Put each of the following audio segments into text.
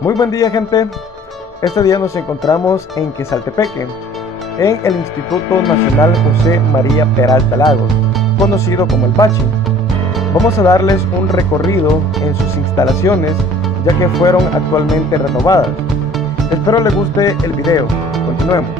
Muy buen día gente, este día nos encontramos en Quesaltepeque, en el Instituto Nacional José María Peralta Lagos, conocido como el Bachi. Vamos a darles un recorrido en sus instalaciones ya que fueron actualmente renovadas. Espero les guste el video, continuemos.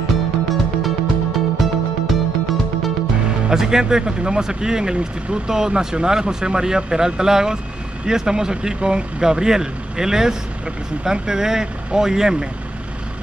Así que gente, continuamos aquí en el Instituto Nacional José María Peralta Lagos y estamos aquí con Gabriel. Él es representante de OIM.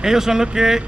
Ellos son los que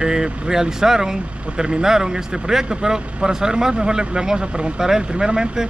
eh, realizaron o terminaron este proyecto, pero para saber más mejor le, vamos a preguntar a él. Primeramente,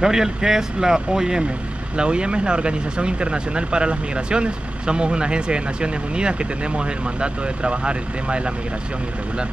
Gabriel, ¿qué es la OIM? La OIM es la Organización Internacional para las Migraciones. Somos una agencia de Naciones Unidas que tenemos el mandato de trabajar el tema de la migración irregular.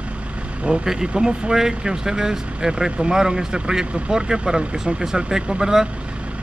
Ok, ¿y cómo fue que ustedes eh, retomaron este proyecto? Porque para los que son quesaltecos, ¿verdad?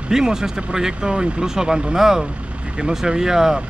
Vimos este proyecto incluso abandonado y que no se había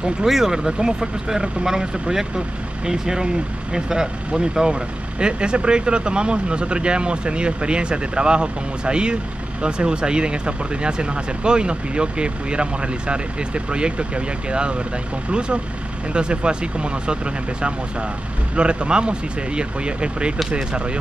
concluido, ¿verdad? ¿Cómo fue que ustedes retomaron este proyecto e hicieron esta bonita obra? E, ese proyecto lo tomamos, nosotros ya hemos tenido experiencias de trabajo con USAID, entonces USAID en esta oportunidad se nos acercó y nos pidió que pudiéramos realizar este proyecto que había quedado, ¿verdad? Inconcluso. Entonces fue así como nosotros empezamos a... lo retomamos y, y el, el proyecto se desarrolló.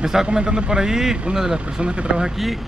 Me estaba comentando por ahí una de las personas que trabaja aquí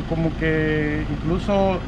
como que incluso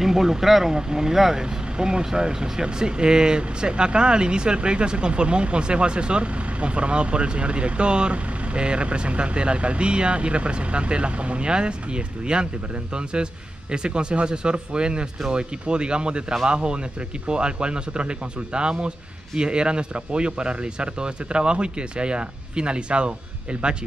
involucraron a comunidades. ¿Cómo está eso? ¿Es cierto? Sí, eh, acá al inicio del proyecto se conformó un consejo asesor conformado por el señor director, eh, representante de la alcaldía y representante de las comunidades y estudiantes, ¿verdad? Entonces, ese consejo asesor fue nuestro equipo, digamos, de trabajo, nuestro equipo al cual nosotros le consultábamos y era nuestro apoyo para realizar todo este trabajo y que se haya finalizado el bachi,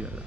¿verdad?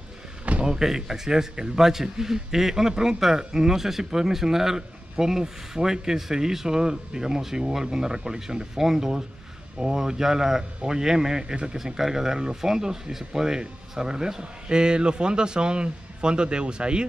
Ok, así es, el bache. Eh, una pregunta, no sé si puedes mencionar cómo fue que se hizo, digamos, si hubo alguna recolección de fondos o ya la OIM es la que se encarga de dar los fondos y se puede saber de eso. Eh, los fondos son fondos de USAID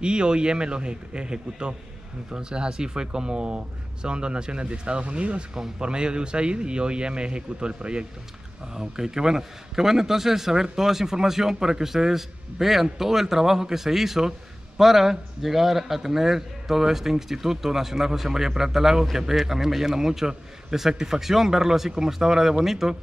y OIM los ejecutó. Entonces así fue como son donaciones de Estados Unidos con, por medio de USAID y OIM ejecutó el proyecto. Ah, ok, qué bueno. Qué bueno entonces saber toda esa información para que ustedes vean todo el trabajo que se hizo para llegar a tener todo este Instituto Nacional José María Peralta Lago, que a mí me llena mucho de satisfacción verlo así como está ahora de bonito.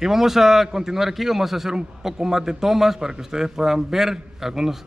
Y vamos a continuar aquí, vamos a hacer un poco más de tomas para que ustedes puedan ver, algunos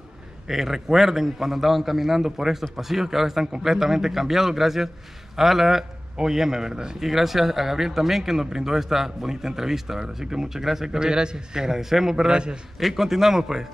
eh, recuerden cuando andaban caminando por estos pasillos que ahora están completamente cambiados gracias a la OIM, ¿verdad? Y gracias a Gabriel también que nos brindó esta bonita entrevista, ¿verdad? Así que muchas gracias, Gabriel. Muchas gracias. Te agradecemos, ¿verdad? Gracias. Y continuamos, pues.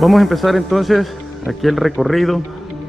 Vamos a empezar entonces aquí el recorrido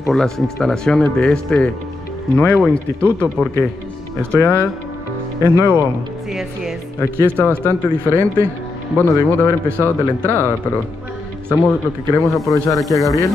por las instalaciones de este nuevo instituto, porque esto ya es nuevo. Sí, así es. Aquí está bastante diferente. Bueno, debimos de haber empezado de la entrada, pero estamos lo que queremos aprovechar aquí a Gabriel,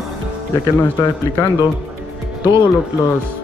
ya que él nos está explicando todos los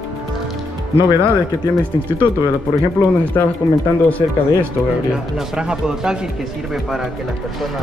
novedades que tiene este instituto, ¿verdad? Por ejemplo, nos estabas comentando acerca de esto, Gabriel. La, franja podotáctil que sirve para que las personas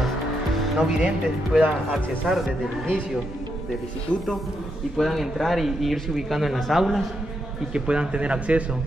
no videntes puedan accesar desde el inicio del instituto y puedan entrar y, irse ubicando en las aulas y que puedan tener acceso.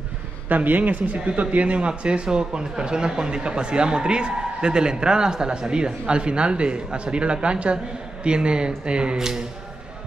También este instituto tiene un acceso con las personas con discapacidad motriz desde la entrada hasta la salida. Al final de al salir a la cancha tiene eh,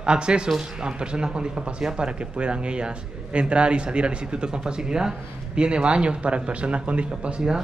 acceso a personas con discapacidad para que puedan ellas entrar y salir al instituto con facilidad. Tiene baños para personas con discapacidad,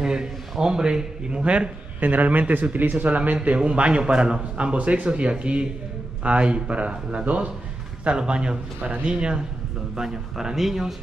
eh, hombre y mujer. Generalmente se utiliza solamente un baño para los ambos sexos y aquí hay para las dos. Están los baños para niñas, los baños para niños.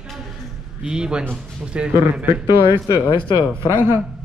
Y bueno, ustedes... Con respecto a, este, a esta franja,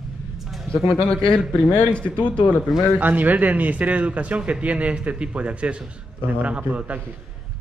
Está comentando que es el primer instituto, la primera... A nivel del Ministerio de Educación que tiene este tipo de accesos de ah, franja okay.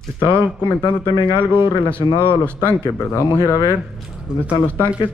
Estaba comentando también algo relacionado a los tanques, ¿verdad? Vamos a ir a ver dónde están los tanques.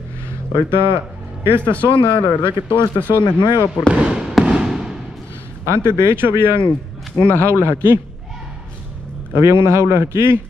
Ahorita esta zona, la verdad que toda esta zona es nueva porque antes de hecho habían unas aulas aquí. Habían unas aulas aquí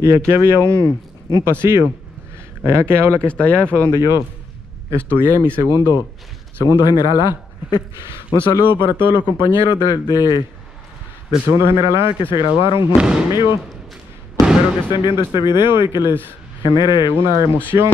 y aquí había un, un pasillo. Allá que aula que está allá fue donde yo estudié mi segundo segundo general A. Un saludo para todos los compañeros del segundo general A que se grabaron junto conmigo. Espero que estén viendo este video y que les genere una emoción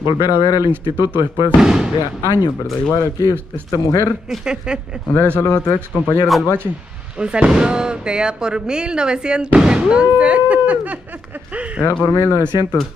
volver a ver el instituto después de años, ¿verdad? Igual aquí esta mujer. Mandarle saludos a tu ex compañero del bache. Un saludo de allá por 1900 entonces. allá por 1900.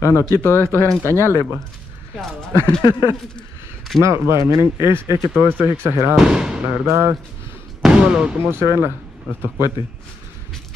Bueno, aquí todos estos eran cañales, va. No, vaya, miren, es, es que todo esto es exagerado. La verdad, lo, cómo se ven la- estos cohetes.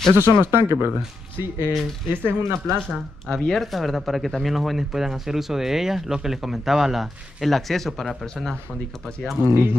Esos son los tanques, ¿verdad? Sí, eh, esta es una plaza abierta, ¿verdad? Para que también los jóvenes puedan hacer uso de ella. Lo que les comentaba, la, el acceso para personas con discapacidad motriz.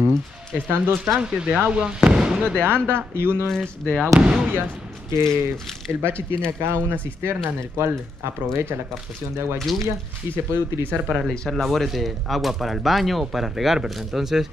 Están dos tanques de agua, uno es de anda y uno es de agua y lluvias. Que el bachi tiene acá una cisterna en el cual aprovecha la captación de agua lluvia y se puede utilizar para realizar labores de agua para el baño o para regar, ¿verdad? Entonces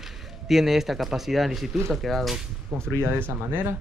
tiene esta capacidad el instituto, ha quedado construida de esa manera.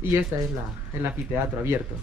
Y esta es la, el anfiteatro abierto.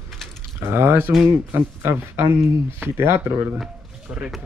Ah, es un an- an- anfiteatro, ¿verdad? Correcto.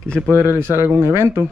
Aquí se puede realizar algún evento.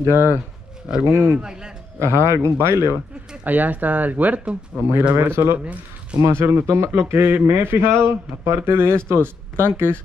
Ya, algún... Bailar. Ajá, algún baile, va. Allá está el huerto. Vamos a ir a ver solo. también. Vamos a hacer una toma. Lo que me he fijado, aparte de estos tanques,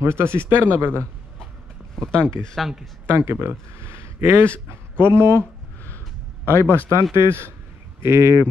o estas cisternas, ¿verdad? O tanques. Tanques. Tanques, ¿verdad? Es como hay bastantes eh,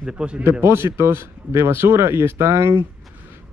Depósito. de depósitos de basura y están,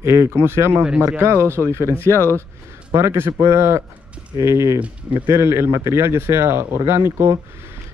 eh, ¿cómo se llama? Marcados o diferenciados para que se pueda eh, meter el, el material, ya sea orgánico,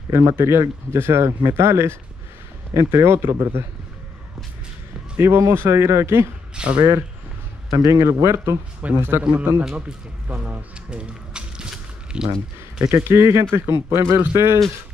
el material, ya sea metales, entre otros, ¿verdad? Y vamos a ir aquí a ver también el huerto que nos está con los con eh, Bueno, es que aquí, gente, como pueden ver ustedes,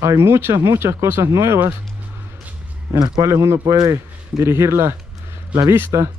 hay muchas, muchas cosas nuevas en las cuales uno puede dirigir la, la vista.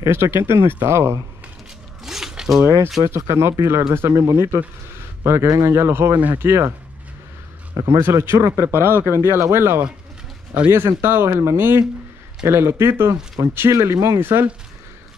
Esto aquí antes no estaba. Todo esto, estos canopies, la verdad están bien bonitos para que vengan ya los jóvenes aquí a, a comerse los churros preparados que vendía la abuela. va. A 10 centavos el maní, el elotito con chile, limón y sal.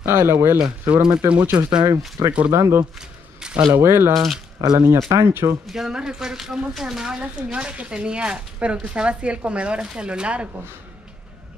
Ah, la abuela. Seguramente muchos están recordando a la abuela, a la niña Tancho. Yo no me recuerdo cómo se llamaba la señora que tenía, pero que estaba así el comedor hacia lo largo.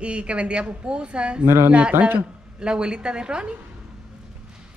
Y que vendía pupusas. ¿No era la niña Tancho? La, abuelita de Ronnie.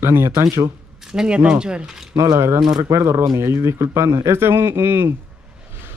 La niña Tancho. La niña No, Tancho era. no, la verdad no recuerdo, Ronnie. Ahí disculpando. Este es un, un-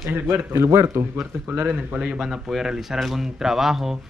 es el huerto. el huerto. El huerto escolar en el cual ellos van a poder realizar algún trabajo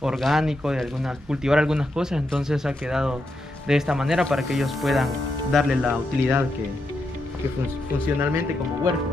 orgánico, de algunas, cultivar algunas cosas. Entonces ha quedado de esta manera para que ellos puedan darle la utilidad que, que fun- funcionalmente como huerto.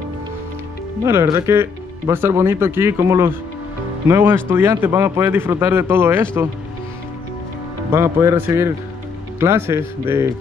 No, la verdad que va a estar bonito aquí como los nuevos estudiantes van a poder disfrutar de todo esto. Van a poder recibir clases de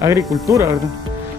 agricultura, ¿verdad?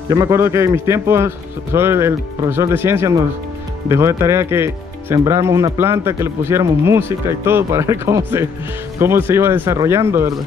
Yo me acuerdo que en mis tiempos solo el, el profesor de ciencia nos dejó de tarea que sembráramos una planta, que le pusiéramos música y todo para ver cómo se, cómo se iba desarrollando, ¿verdad?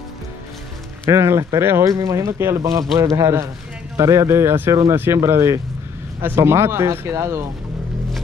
Eran las tareas, hoy me imagino que ya les van a poder dejar Claro. tareas de hacer una siembra de, Asimismo, Tomates. ha quedado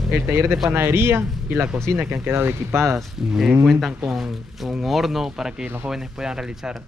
el taller de panadería y la cocina que han quedado equipadas. Eh, cuentan con un horno para que los jóvenes puedan realizar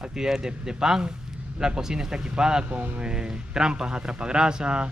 actividades de, de pan. La cocina está equipada con eh, trampas atrapagrasa,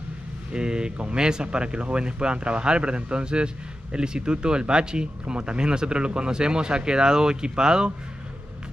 eh, con mesas para que los jóvenes puedan trabajar, ¿verdad? Entonces, el instituto, el Bachi, como también nosotros lo conocemos, ha quedado equipado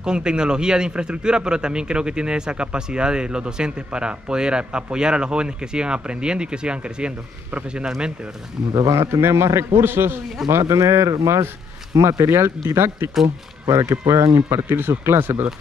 con tecnología de infraestructura, pero también creo que tiene esa capacidad de los docentes para poder a- apoyar a los jóvenes que sigan aprendiendo y que sigan creciendo profesionalmente, ¿verdad? Entonces van a tener más recursos, van a tener más material didáctico para que puedan impartir sus clases, ¿verdad?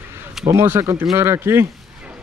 Vamos a continuar aquí,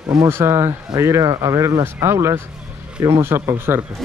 vamos a, a ir a, a ver las aulas y vamos a pausar. pues.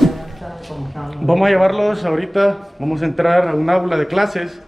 Vamos a llevarlos ahorita, vamos a entrar a un aula de clases,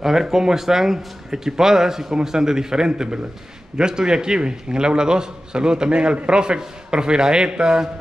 a ver cómo están equipadas y cómo están de diferentes, ¿verdad? Yo estudié aquí, en el aula 2. Saludo también al profe, profe Iraeta,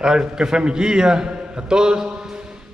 al que fue mi guía, a todos.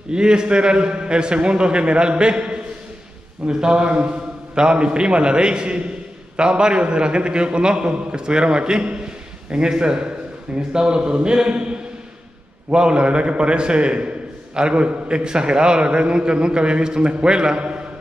Y este era el, el segundo general B, donde estaban, estaba mi prima, la Daisy, estaban varios de la gente que yo conozco que estudiaron aquí, en esta, en esta aula. Pero miren, wow, la verdad que parece algo exagerado, la verdad nunca, nunca había visto una escuela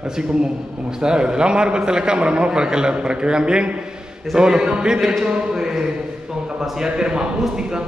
así como, como está. Le vamos a dar vuelta a la cámara mejor para que, la- para que vean bien Ese todos los pupitres. techo eh, con capacidad termoacústica,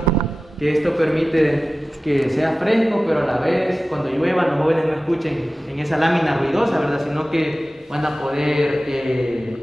que esto permite que sea fresco, pero a la vez cuando llueva los jóvenes no escuchen en esa lámina ruidosa, ¿verdad? Sino que van a poder eh,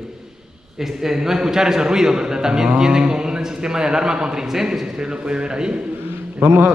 este, no escuchar esos ruidos, ¿verdad? También Ah. tiene con un sistema de alarma contra incendios, si usted lo puede ver ahí. Vamos a,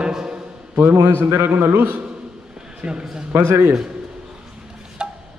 ¿Podemos encender alguna luz? sí, aunque sea- ¿Cuál sería?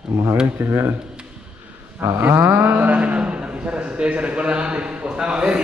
Vamos a ver que vea. Ah, y ese es un aparato en la- en la pizarra. Si ustedes se recuerdan antes, costaba ver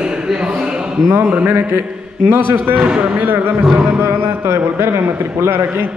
y No, hombre, miren que no sé ustedes, pero a mí la verdad me está dando ganas hasta de volverme a matricular aquí.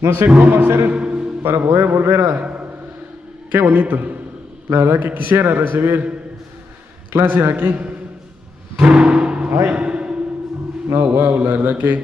No sé cómo hacer para poder volver a... Qué bonito. La verdad que quisiera recibir clases aquí. Ay. No, wow, la verdad que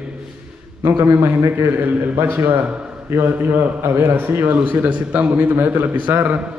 nunca me imaginé que el, el, bache iba, iba, a ver así, iba a lucir así tan bonito. Mete la pizarra.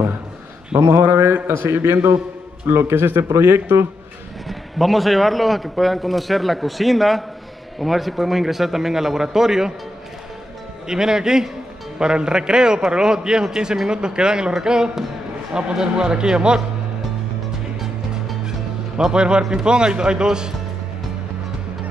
Va. Vamos ahora a, ver, a seguir viendo lo que es este proyecto. Vamos a llevarlos a que puedan conocer la cocina. Vamos a ver si podemos ingresar también al laboratorio. Y miren aquí, para el recreo, para los 10 o 15 minutos que dan en los recreos. Vamos a poder jugar aquí, amor. Vamos a poder jugar ping pong. Hay, dos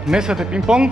mesas de ping pong.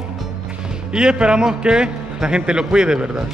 Y esperamos que la gente lo cuide, ¿verdad?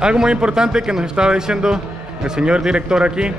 Algo muy importante que nos estaba diciendo el señor director aquí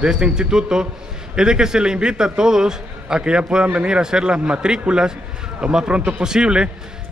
de este instituto es de que se le invita a todos a que ya puedan venir a hacer las matrículas lo más pronto posible.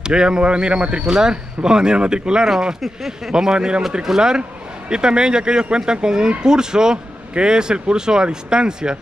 Yo ya me voy a venir a matricular, vamos a venir a matricular, vamos a venir a matricular. Y también ya que ellos cuentan con un curso que es el curso a distancia.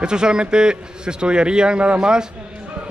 Esto solamente se estudiaría nada más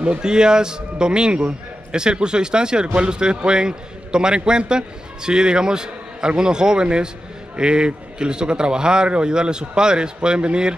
los días domingos. Es el curso a distancia del cual ustedes pueden tomar en cuenta si, digamos, algunos jóvenes eh, que les toca trabajar o ayudarle a sus padres pueden venir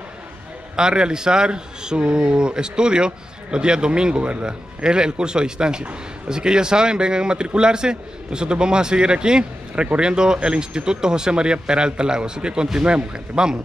a realizar su estudio los días domingos, ¿verdad? Es el curso a distancia. Así que ya saben, vengan a matricularse. Nosotros vamos a seguir aquí recorriendo el Instituto José María Peralta Lago. Así que continuemos, gente. Vamos.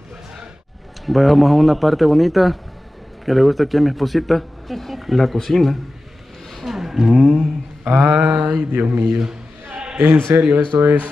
Vamos a una parte bonita que le gusta aquí a mi esposita, la cocina. Mm, ay, Dios mío. En serio, esto es,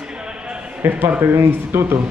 es parte de un instituto.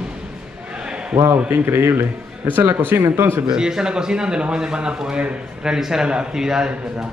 Wow, qué increíble. Esa es la cocina entonces, ¿verdad? Sí, esa es la cocina donde los jóvenes van a poder realizar las actividades, ¿verdad?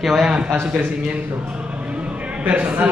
Que vayan a, su crecimiento personal.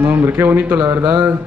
No, hombre, qué bonito, la verdad.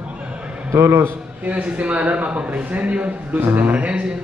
Todos los tiene el sistema de alarma contra incendios, luces de emergencia.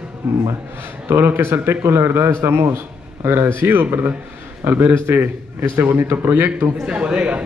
Todos los que saltecos, la verdad, estamos agradecidos, ¿verdad? Al ver este, este bonito proyecto este bodega.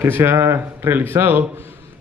que se ha realizado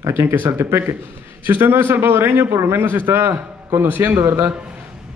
aquí en Quesaltepeque. Si usted no es salvadoreño, por lo menos está conociendo, ¿verdad?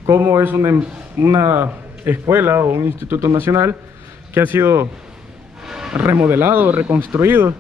Cómo es una, una escuela o un instituto nacional que ha sido remodelado, reconstruido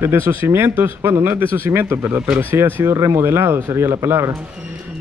desde sus cimientos, bueno, no es de sus cimientos, ¿verdad? Pero sí ha sido remodelado, sería la palabra.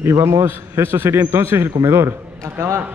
Y vamos, esto sería entonces el comedor. Acá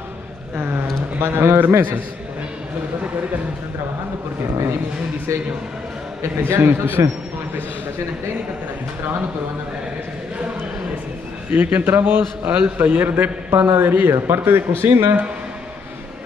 uh, van, a, haber mesas. Lo que pasa es que ahorita nos están trabajando porque ah. pedimos un diseño especial nosotros, con especificaciones técnicas que las están trabajando, pero van a haber mesas. Y aquí entramos al taller de panadería, parte de cocina.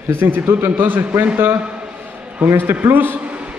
Este instituto entonces cuenta con este plus,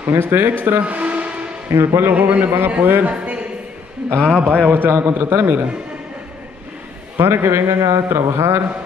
con este extra en el cual los jóvenes van a poder... Ah, vaya, vos te van a contratar, mira. Para que vengan a trabajar,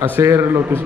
a hacer lo que es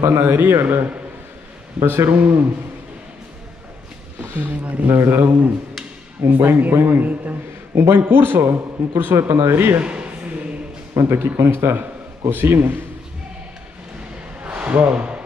panadería, ¿verdad? Va a ser un... La verdad, un, un buen, buen, un buen curso, un curso de panadería. Cuenta aquí con esta cocina. Wow.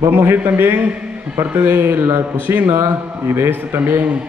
Vamos a ir también aparte de la cocina y de este también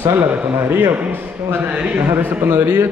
sala de panadería, panadería. de esta panadería,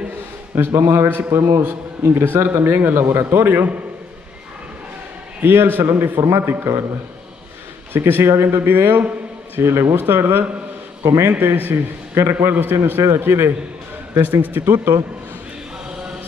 pues vamos a ver si podemos ingresar también al laboratorio y al salón de informática, ¿verdad? Así que siga viendo el video, si le gusta, ¿verdad? Comente si, qué recuerdos tiene usted aquí de, de este instituto.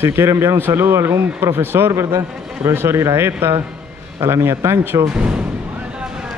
Si quiere enviar un saludo a algún profesor, ¿verdad? Profesor Iraeta, a la niña Tancho,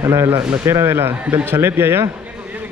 la, la, que era de la, del chalet de allá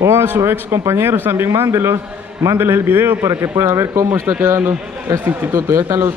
o a sus ex compañeros también mándelos mándeles el video para que pueda ver cómo está quedando este instituto. Ya están los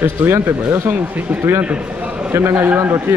estudiantes pues ellos son estudiantes que andan ayudando aquí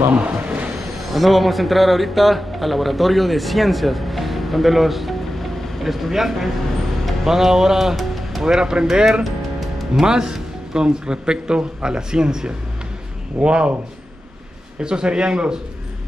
vamos. Bueno, vamos a entrar ahorita al laboratorio de ciencias donde los estudiantes van ahora a poder aprender más con respecto a la ciencia wow esos serían los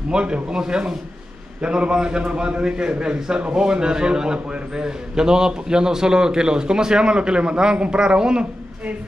moldes, o cómo se llaman. Ya no lo van, ya no lo van a tener que realizar los jóvenes. ya, no van a poder ver. Ya no, ya no solo que los, ¿cómo se llaman lo que le mandaban a comprar a uno?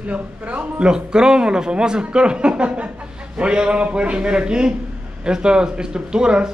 los cromos. Los cromos, los famosos cromos. Hoy ya van a poder tener aquí estas estructuras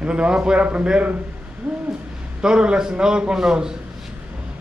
en donde van a poder aprender uh, todo relacionado con los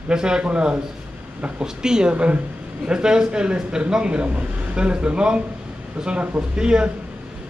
ya sea con las, las costillas. ¿verdad? Este es el esternón, miramos. Este es el esternón, estas son las costillas,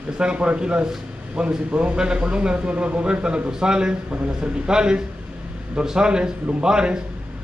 están por aquí las, bueno, si podemos ver la columna, si no podemos ver, están las dorsales, bueno, las cervicales, dorsales, lumbares,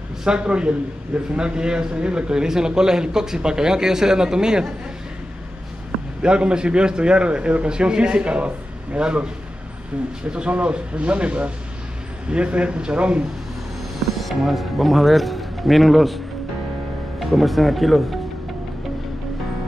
el sacro y el, y el final que llega a seguir, lo que le dicen la cola es el coxis, para que vean que yo sé de anatomía. De algo me sirvió estudiar educación Mira física. Estos son los riñones, ¿verdad? Y este es el cucharón. Vamos a, vamos a ver, miren los, cómo están aquí los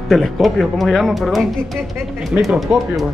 telescopios, ¿cómo se llaman? Perdón. Microscopios. ¿va?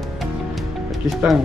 Aquí están.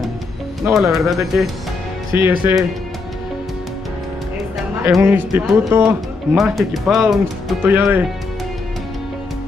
No, la verdad es que sí, ese es un instituto equipado. más que equipado, un instituto ya de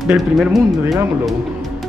del primer mundo, digámoslo.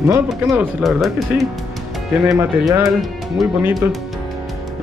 No, ¿por qué no? La verdad que sí. Tiene material muy bonito, el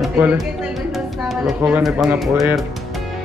Porque cual es que tal vez no estaba al los jóvenes van a poder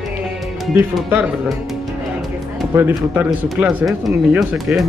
de- disfrutar, ¿verdad? pueden disfrutar de su clase. Esto ni yo sé qué es.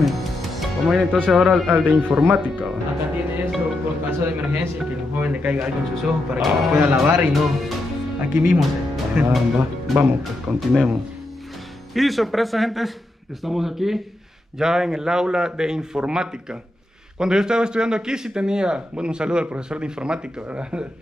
Vamos a ir entonces ahora al, al de informática. ¿va? Acá tiene esto por caso de emergencia, que el joven le caiga algo en sus ojos para que Ah. lo pueda lavar y no aquí mismo. se- Ah, va. Vamos, pues continuemos. Y sorpresa, gente, estamos aquí ya en el aula de informática. Cuando yo estaba estudiando aquí sí tenía, bueno, un saludo al profesor de informática, ¿verdad?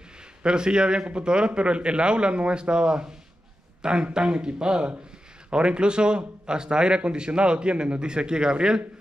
Pero sí ya había computadoras, pero el, el aula no estaba tan, tan equipada. Ahora incluso hasta aire acondicionado tienen, nos dice aquí Gabriel.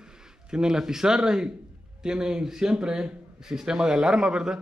Tienen las pizarras y tienen siempre el sistema de alarma, ¿verdad?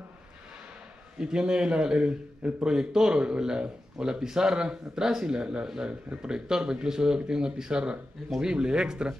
y tiene la- el, el proyector o, o la, o la pizarra atrás y la- la- la- el proyector, pues incluso veo que tiene una pizarra movible extra.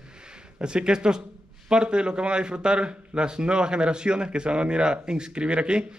Así que esto es parte de lo que van a disfrutar las nuevas generaciones que se van a venir a inscribir aquí.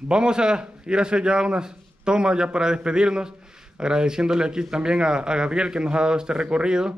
Vamos a ir a hacer ya unas tomas ya para despedirnos, agradeciéndole aquí también a, a Gabriel que nos ha dado este recorrido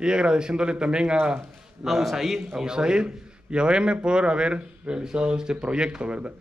y agradeciéndole también a, A USAID a y a USAID y a OM por haber realizado este proyecto, ¿verdad?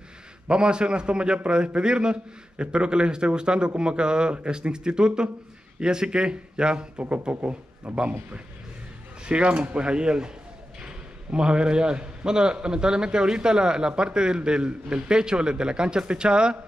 Vamos a hacer unas tomas ya para despedirnos. Espero que les esté gustando cómo ha quedado este instituto. Y así que ya poco a poco nos vamos, pues. Sigamos, pues, ahí el... Vamos a ver allá. Bueno, lamentablemente ahorita la, la parte del, del, del techo, de la cancha techada,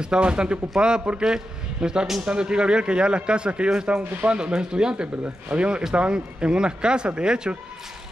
está bastante ocupada porque nos estaba comentando aquí Gabriel que ya las casas que ellos estaban ocupando, los estudiantes, ¿verdad? Habían, estaban en unas casas, de hecho,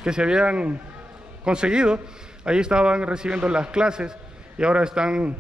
que se habían conseguido. Ahí estaban recibiendo las clases y ahora están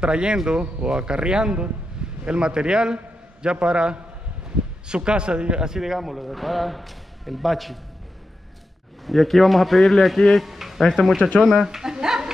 trayendo o acarreando el material ya para su casa, así digámoslo, para el bachi. Y aquí vamos a pedirle aquí a esta muchachona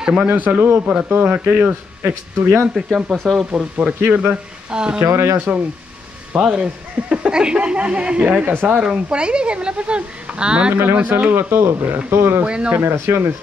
que mande un saludo para todos aquellos estudiantes que han pasado por, por aquí, ¿verdad? Y que ahora ya son padres, ya se casaron. Por ahí déjenme la persona. Ah, un no. saludo a todos, ¿verdad? a todas las Bueno. generaciones.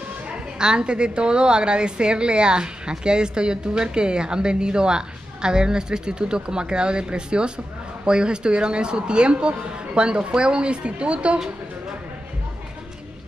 Antes de todo, agradecerle a aquí a estos youtubers que han venido a, a ver nuestro instituto como ha quedado de precioso. Pues ellos estuvieron en su tiempo cuando fue un instituto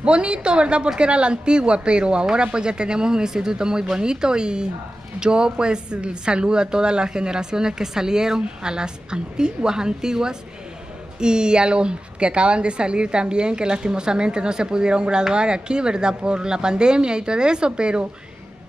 bonito, ¿verdad? Porque era la antigua, pero ahora pues ya tenemos un instituto muy bonito y yo pues saludo a todas las generaciones que salieron, a las antiguas, antiguas y a los que acaban de salir también, que lastimosamente no se pudieron graduar aquí, ¿verdad? Por la pandemia y todo eso, pero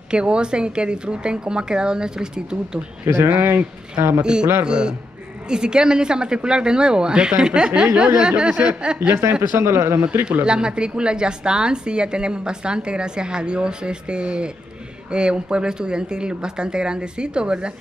que gocen y que disfruten cómo ha quedado nuestro instituto. Que se van a matricular, y, ¿verdad? y, y si quieren venirse a matricular de nuevo. Ya están, yo, ya, yo quisiera- y ya están empezando la, la matrícula. Las matrículas ya están, sí, ya tenemos bastante, gracias a Dios, este, eh, un pueblo estudiantil bastante grandecito, ¿verdad?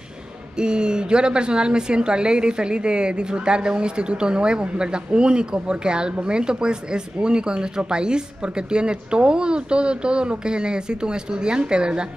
Y yo en lo personal me siento alegre y feliz de disfrutar de un instituto nuevo, ¿verdad? Único, porque al momento pues es único en nuestro país, porque tiene todo, todo, todo lo que necesita un estudiante, ¿verdad?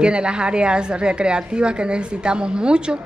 Tiene las áreas recreativas que necesitamos mucho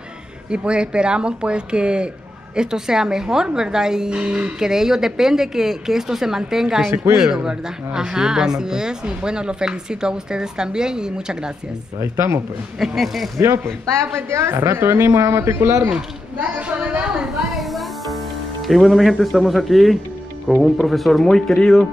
y pues esperamos pues que esto sea mejor, ¿verdad? Y que de ellos depende que, que esto se mantenga Que se en cuide, cuido, ¿verdad? Ah, Ajá, así pues. es. Y bueno, los felicito a ustedes también y muchas gracias. Ahí estamos, pues. Dios, pues. Vaya, pues Dios. A rato venimos a matricularnos. Pues, vaya, vaya, igual. Y bueno, mi gente, estamos aquí con un profesor muy querido,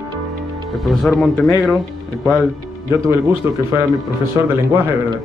el profesor Montenegro, el cual yo tuve el gusto que fuera mi profesor de lenguaje, ¿verdad?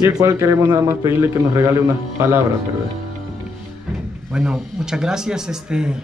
Y el cual queremos nada más pedirle que nos regale unas palabras, ¿verdad? Bueno, muchas gracias. Este,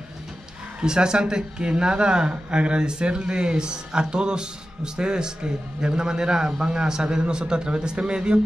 quizás antes que nada agradecerles a todos ustedes que de alguna manera van a saber de nosotros a través de este medio,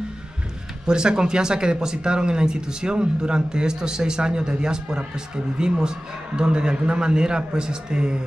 por esa confianza que depositaron en la institución durante estos seis años de diáspora pues, que vivimos, donde de alguna manera pues, este,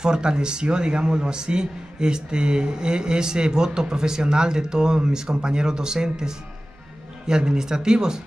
fortaleció, digámoslo así, este, e, ese voto profesional de todos mis compañeros docentes y administrativos,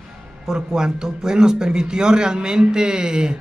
por cuanto pues, nos permitió realmente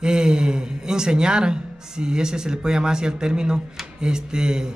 eh, enseñar, si ese se le puede llamar así el término, este,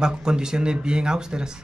bajo condiciones bien austeras.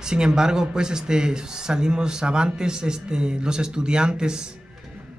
Sin embargo, pues este, salimos avantes, este, los estudiantes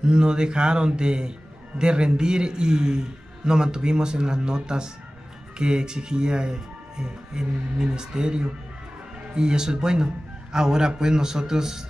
no dejaron de, de rendir y nos mantuvimos en las notas que exigía eh, eh, el ministerio y eso es bueno. Ahora pues nosotros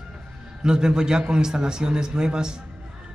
nos vemos ya con instalaciones nuevas.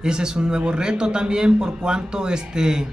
Ese es un nuevo reto también por cuanto este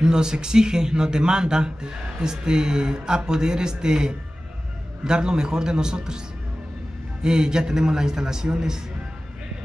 nos exige, nos demanda este, a poder este, dar lo mejor de nosotros. Eh, ya tenemos las instalaciones,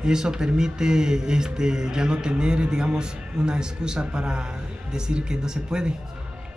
eso permite este, ya no tener, digamos, una excusa para decir que no se puede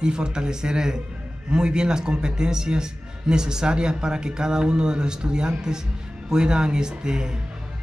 y fortalecer eh, muy bien las competencias necesarias para que cada uno de los estudiantes puedan, este,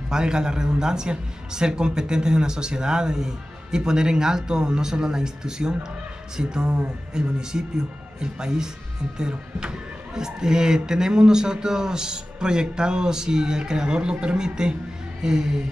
valga la redundancia, ser competentes en la sociedad y, y poner en alto no solo la institución, sino el municipio, el país entero. Este, tenemos nosotros proyectados, si el creador lo permite, eh,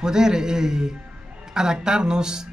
poder eh, adaptarnos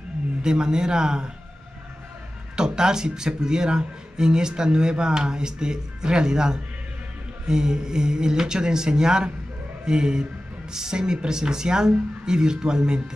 de manera total, si se pudiera, en esta nueva este, realidad. Eh, el hecho de enseñar semipresencial y virtualmente.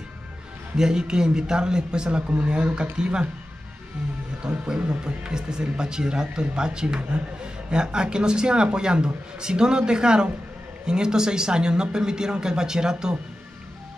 De ahí que invitarles pues a la comunidad educativa a todo el pueblo, pues este es el bachillerato, el bachi, ¿verdad? A, que nos sigan apoyando. Si no nos dejaron en estos seis años, no permitieron que el bachillerato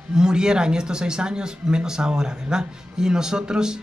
muriera en estos seis años, menos ahora, ¿verdad? Y nosotros,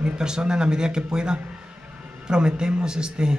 mi persona en la medida que pueda, prometemos este,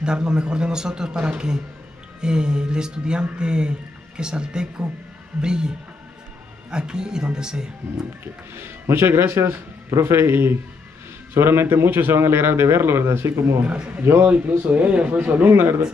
dar lo mejor de nosotros para que eh, el estudiante que salteco brille aquí y donde sea. Muchas gracias, profe, y seguramente muchos se van a alegrar de verlo, ¿verdad? Así como yo, incluso ella fue su alumna, ¿verdad?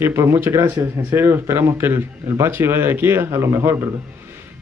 Y pues muchas gracias, en serio, esperamos que el, el bachi vaya de aquí a, lo mejor, ¿verdad?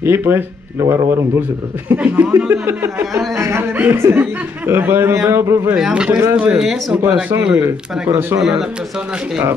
Y pues le voy a robar un dulce, profe. No, no, no, agarre, agarre dulce ahí. Pues, nos vemos, profe. Muchas gracias. un corazón, para que, para corazón, que las personas que, ah.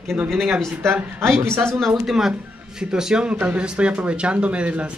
que nos vienen a visitar. Ay, quizás una última situación, tal vez estoy aprovechándome de la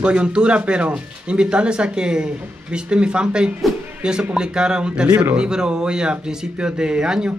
coyuntura, pero invitarles a que visiten mi fanpage. Pienso publicar un tercer libro. hoy a principios de año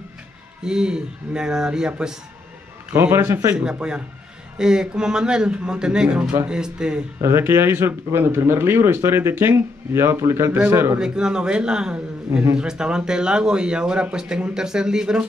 y me agradaría pues ¿Cómo aparece en Facebook? Si me apoyan. Eh, como Manuel Montenegro. este, la verdad que ya hizo bueno, el primer libro, Historias de quién, y ya va a publicar el tercero. Luego publiqué una novela, El restaurante del lago, y ahora pues tengo un tercer libro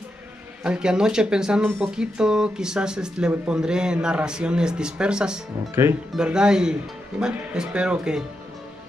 al que anoche pensando un poquito, quizás le pondré narraciones dispersas. Ok. ¿Verdad? Y, bueno, espero que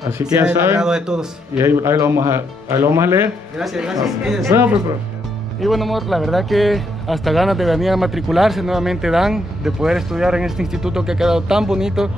Así que sea ya saben, de todos. Y ahí, lo vamos a, ahí lo vamos a leer. Gracias, gracias. Bueno, pues, pues, y bueno, amor, la verdad que hasta ganas de venir a matricularse nuevamente dan, de poder estudiar en este instituto que ha quedado tan bonito.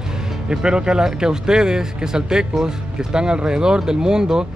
Espero que a ustedes, que saltecos, que están alrededor del mundo,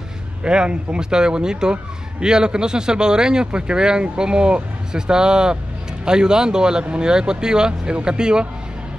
vean cómo está de bonito y a los que no son salvadoreños pues que vean cómo se está ayudando a la comunidad educativa, educativa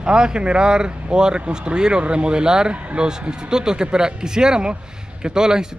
a generar o a reconstruir o remodelar los institutos que quisiéramos que todas las,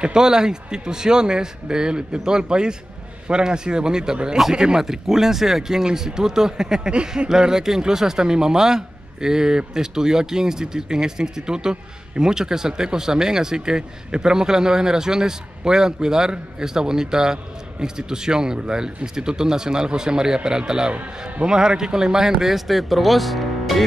que todas las instituciones de, todo el país fueran así de bonitas, Así que matricúlense aquí en el instituto. la verdad que incluso hasta mi mamá eh, estudió aquí en, este instituto y muchos que saltecos también, así que esperamos que las nuevas generaciones puedan cuidar esta bonita institución, ¿verdad? el Instituto Nacional José María Peralta Lago. Vamos a dejar aquí con la imagen de este trogoz y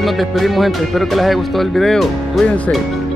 nos despedimos gente, espero que les haya gustado el video, cuídense.